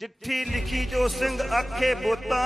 ਚਿੱਠੀ ਲਿਖੀ ਜੋ ਸਿੰਘ ਆਖੇ ਬੋਤਾ।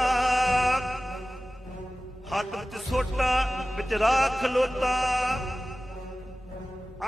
ਹੱਥ ਵਿੱਚ ਸੋਟਾ, ਵਿੱਚ ਰਾਖ ਲੋਤਾ।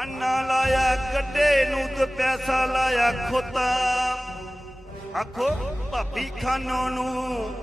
ਅੰਨਾ ਲਾਇਆ, ਗੱਡੇ ਨੂੰ ਤੇ ਪੈਸਾ ਲਾਇਆ ਖੋਤਾ। ਆਖੋ, ਭਾਬੀ ਖਾਨੋ ਨੂੰ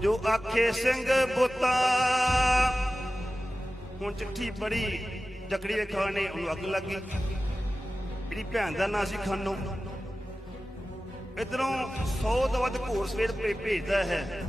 ਜੋ ਆਖੇ ਸਿੰਘ ਬੋਤਾ। ਹੁਣ ਚਿੱਠੀ ਬੜੀ ਜਕੜੀ ਦੇ ਖਾਣੇ ਉਹਨੂੰ ਅੱਗ ਲੱਗੀ। ਮੇਰੀ ਭੈਣ ਦਾ ਨਾਂ ਸੀ ਖਾਨੋ। ਇਧਰੋਂ 100 ਤੋਂ ਵੱਧ ਘੋੜ ਸਵੇਰ ਭੇਜਦਾ ਹੈ।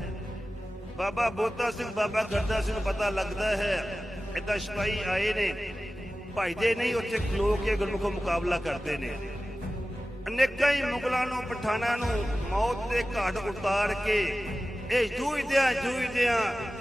ਬਾਬਾ ਬੋਤਾ ਸਿੰਘ, ਬਾਬਾ ਗਰਦਾ ਸਿੰਘ ਪਤਾ ਲੱਗਦਾ ਹੈ ਏਦਾਂ ਸਿਪਾਹੀ ਆਏ ਨੇ। ਭਾਈਦੇ ਨਹੀਂ, ਉੱਥੇ ਖਲੋ ਕੇ ਗੁਰਮੁਖੋ ਮੁਕਾਬਲਾ ਕਰਦੇ ਨੇ। ਅਨੇਕਾਂ ਹੀ ਮੁਗਲਾਂ ਨੂੰ, ਪਠਾਨਾਂ ਨੂੰ ਮੌਤ ਦੇ ਘਾਟ ਉਤਾਰ ਕੇ ਇਹ ਜੂਝਦਿਆਂ ਜੂਝਦਿਆਂ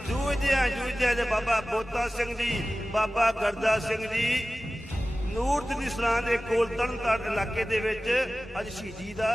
ਜੂਝਦਿਆਂ ਜੂਝਦਿਆਂ ਦੇ ਬਾਬਾ ਬੋਤਾ ਸਿੰਘ ਜੀ, ਬਾਬਾ ਗਰਦਾ ਸਿੰਘ ਜੀ ਨੂਰਦਿਨ ਇਸਲਾਮ ਦੇ ਕੋਲ ਤਰਨਤਾਰਨ ਇਲਾਕੇ ਦੇ ਵਿੱਚ ਅੱਜ ਸ਼ਹੀਦੀ ਦਾ